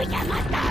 voy a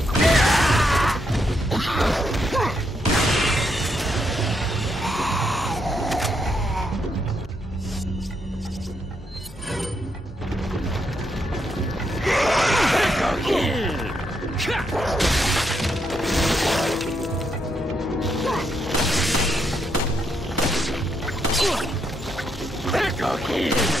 Echo here!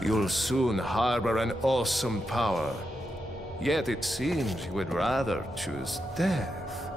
You'll soon harbor an awesome power. Yet it seems you would rather choose death.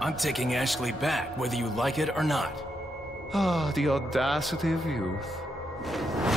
I'm taking Ashley back, whether you like it or not. Ah, the audacity of youth.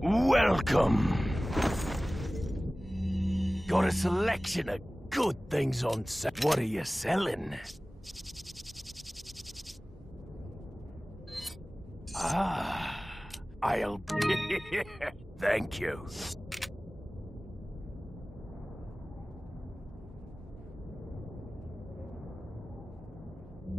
Welcome. Got a selection of good things on sale. What are you selling? Ah, I'll... Thank you.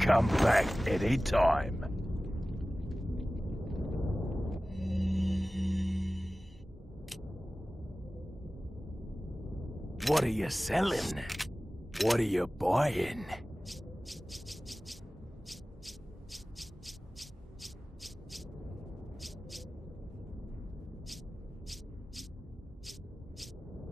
Come back any time. What are you selling? What are you buying?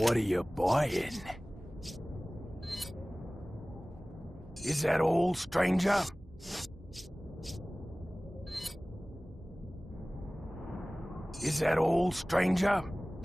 What are you buying? Is that all, stranger? That all, stranger?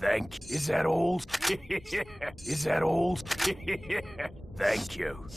Thank you. Is that all? Is that all? Thank you.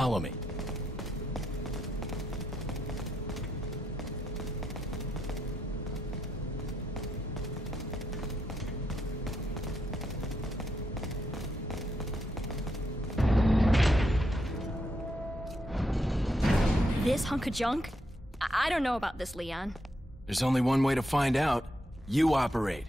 Follow me. This hunk of junk? I, I don't know about this, Leon. There's only one way to find out. You operate.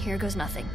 Here goes nothing.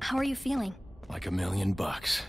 How are you feeling? Like a million bucks.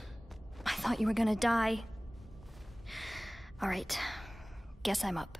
I thought you were gonna die. Alright. Guess I'm up.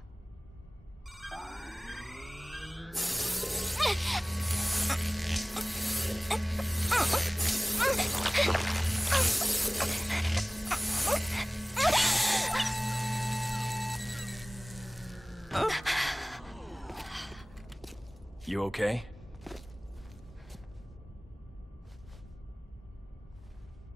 You okay?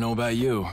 Know about you,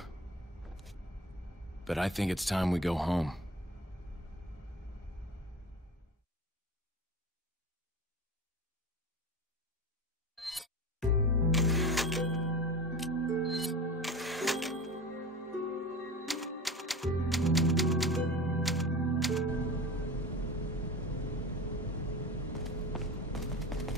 but I think it's time we go home.